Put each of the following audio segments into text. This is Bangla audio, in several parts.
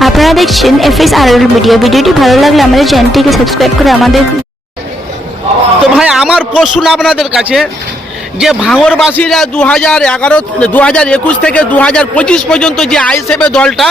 আপনারা দেখছেন এফএস আর ভিডিও ভিডিওটি ভালো লাগলে আমাদের চ্যানেলটিকে সাবস্ক্রাইব করে আমাদের তো ভাই, আমার প্রশ্ন আপনাদের কাছে, যে ভাঙরবাসীরা দু হাজার এগারো দু হাজার একুশ থেকে দু হাজার পঁচিশ পর্যন্ত যে আইসেবে দলটা,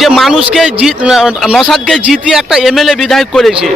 যে মানুষকে জিত নসাদকে জিতিয়ে একটা এমএলএ বিধায়ক করেছে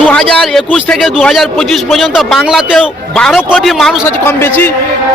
দু হাজার একুশ থেকে দু হাজার পঁচিশ পর্যন্ত বাংলাতেও বারো কোটি মানুষ আছে কম বেশি।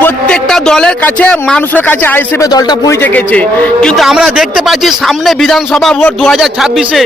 প্রত্যেকটা দলের কাছে মানুষের কাছে আইএসএফের দলটা পৌঁছে গেছে। কিন্তু আমরা দেখতে পাচ্ছি সামনে বিধানসভা ভোট দু হাজার ছাব্বিশে।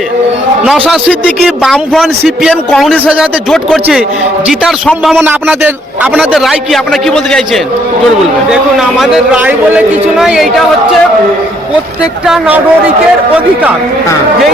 নসাদ সিদ্দিকি বামফ্রন্ট সিপিএম কংগ্রেসের সাথে জোট করছে। জিতার সম্ভাবনা আপনাদের আপনাদের রায় কি? আপনারা কি বলতে চাইছেন? বলবেন। দেখুন আমাদের রায় বলে কিছু নয় এইটা হচ্ছে প্রত্যেকটা নাগরিকের অধিকার।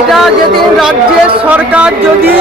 যেটা যেদিন রাজ্যের সরকার যদি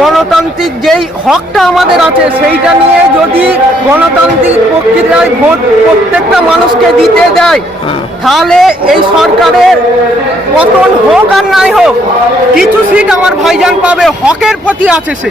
গণতান্ত্রিক যেই হকটা আমাদের আছে, সেইটা নিয়ে যদি গণতান্ত্রিক প্রক্রিয়ায় ভোট প্রত্যেকটা মানুষকে দিতে দেয়, তাহলে এই সরকারের পতন হোক আর নাই হোক, কিছু সিট আমার ভাইজান পাবে, হকের প্রতি আছে সে।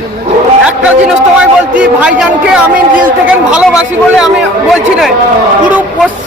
একটা জিনিস তোমায় বলছি, ভাইজানকে আমি দিল থেকে ভালোবাসি বলে আমি বলছি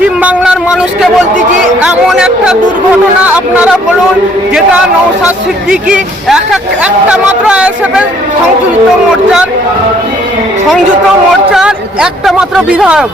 পশ্চিম বাংলার মানুষকে বলতেছি এমন একটা দুর্ঘটনা আপনারা বলুন যেটা নৌসাদ সিদ্দিকি এক এক- একটা মাত্র আইএসএফের সংযুক্ত মোর্চার সংযুক্ত মোর্চার একটা মাত্র বিধায়ক।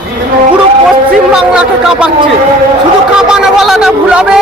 পুরো পশ্চিম বাংলাকে কাঁপাচ্ছে। শুধু কাঁপানো বলাটা ভুলাবে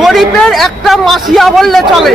গরিবের একটা মাসিয়া বললে চলে।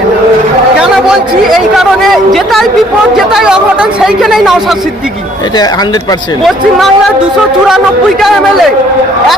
কেন বলছি? এই কারণে যেটাই বিপদ যেটাই অঘটন সেইখানেই নওশাদ সিদ্দিকি। এটা হান্ড্রেড পার্সেন্ট পশ্চিম বাংলার দুশো চুরানব্বইটা এমএলএ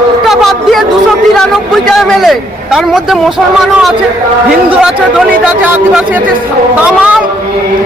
একটা বাদ দিয়ে দুশো তিরানব্বইটা এমএলএ তার মধ্যে মুসলমানও আছে, হিন্দু আছে, দলিত আছে, আদিবাসী আছে, তামাম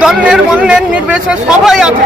ধর্মের বর্ণের নির্বিশেষে সবাই আছে।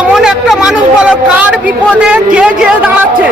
এমন একটা মানুষ বলো, কার বিপদে কে যে দাঁড়াচ্ছে?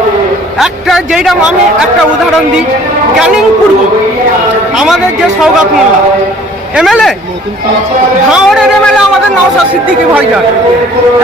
একটা যেটা আমি একটা উদাহরণ দিই ক্যানিং পূর্ব আমাদের যে সৌগাত মোল্লা এমএলএ ভাঙড়ের এমএলএ আমাদের নওশাদ সিদ্দিকি ভাইজান।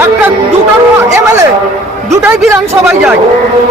একটা দুটোর এমএলএ দুটোই বিধানসভায় যায়।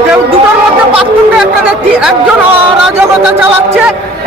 কেউ দুটোর মধ্যে পার্থক্য একটা দেখছি একজন অরাজকতা চালাচ্ছে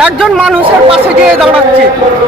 একজন মানুষের পাশে গিয়ে দাঁড়াচ্ছে।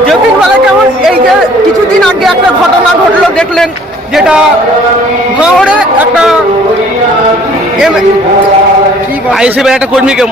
যতীন বলে কেমন এই যে কিছুদিন আগে একটা ঘটনা ঘটলো দেখলেন যেটা ভাঙড়ে একটা একটা কর্মীকে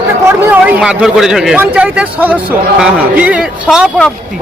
একটা কর্মী ওই মারধর করেছে পঞ্চায়েতের সদস্য। হ্যাঁ, হ্যাঁ। কি সভাপতি।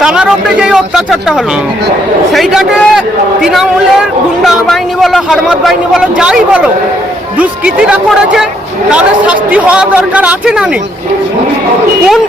তার উপরে যেই অত্যাচারটা হলো সেইটাকে গুন্ডা বাহিনী বলো হারমাত বাহিনী বলো, যাই বলো, দুষ্কৃতিরা করেছে, তাদের শাস্তি হওয়া দরকার আছে না নেই? কোন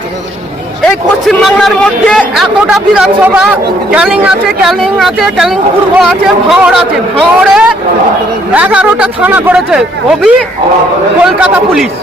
এই পশ্চিমবাংলার মধ্যে এতটা বিধানসভা ক্যালিং আছে ক্যালিং আছে ক্যালিং পূর্ব আছে, ভাঁড় আছে, ভাঁড়ে এগারোটা থানা করেছে, অভি, কলকাতা পুলিশ।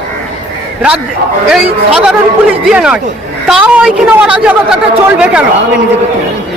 রাজ্য, এই সাধারণ পুলিশ দিয়ে নয়, তাও এইখানে অরাজকতাটা চলবে কেন?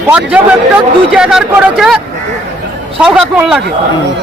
পর্যবেক্ষক দুই জায়গার করেছে সৌগাত মোল্লাকে।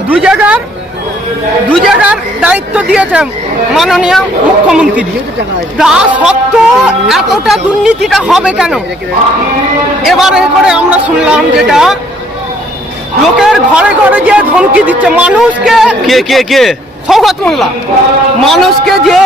দুই জায়গার দু জায়গার দায়িত্ব দিয়েছেন মাননীয় মুখ্যমন্ত্রী। তা সত্ত্বেও এতটা দুর্নীতিটা হবে কেন? এবারে করে আমরা শুনলাম যেটা লোকের ঘরে ঘরে যে ধমকি দিচ্ছে মানুষকে কে কে কে? সৌগত মোল্লা। মানুষকে যে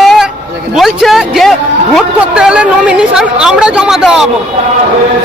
বলছে যে ভোট করতে হলে নমিনেশন আমরা জমা দেওয়া দেওয়াবো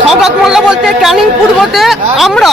সৌগত মোল্লা বলতে ক্যানিং পূর্বতে আমরা।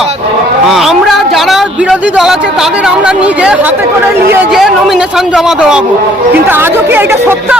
আমরা যারা বিরোধী দল আছে তাদের আমরা নিজে হাতে করে নিয়ে যে নমিনেশন জমা দেওয়াবো কিন্তু আজও কি এটা সত্য?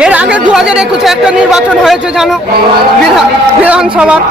এর আগে দু হাজার একুশে একটা নির্বাচন হয়েছে জানো বিধা- বিধানসভার।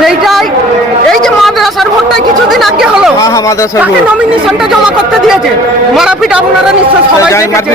সেইটাই এই যে মাদ্রাসার ভোটটা কিছুদিন আগে হলো। হ্যাঁ, হ্যাঁ, মাদ্রাসার তাকে। নমিনেশনটা জমা করতে দিয়েছে। মারাপিট আপনারা নিশ্চয় সবাই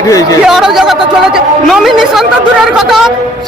হয়েছে। কি অরাজকতা চলেছে। নমিনেশন তো দূরের কথা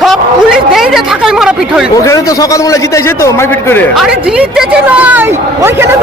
সব পুলিশ দেইরে থাকায় মারাপিট হয়েছে। ওখানে তো সকাল বেলা জিতেছে তো মারপিট করে। আরে জিতেছে নয়! ওইখানে